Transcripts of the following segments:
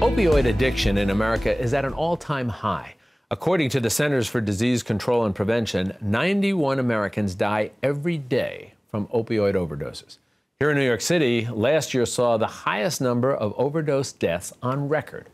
Opioid addiction in America is at an all time high. According to the Centers for Disease Control and Prevention, 91 Americans die every day from opioid overdoses. Here in New York City, last year saw the highest number of overdose deaths on record.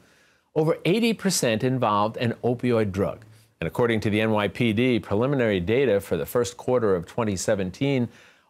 Over 80% involved an opioid drug. And according to the NYPD preliminary data for the first quarter of 2017,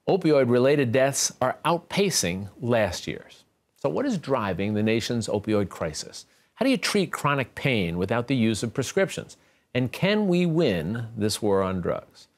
opioid related deaths are outpacing last year's. So, what is driving the nation's opioid crisis? How do you treat chronic pain without the use of prescriptions? And can we win this war on drugs?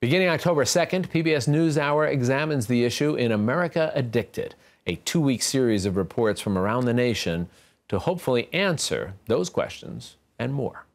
Beginning October 2nd, PBS NewsHour examines the issue in America Addicted, a two week series of reports from around the nation to hopefully answer those questions and more.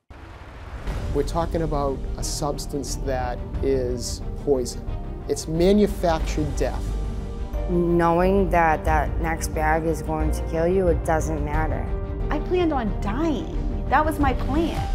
We're talking about a substance that is poison. It's manufactured death. Knowing that that next bag is going to kill you, it doesn't matter. I planned on dying. That was my plan.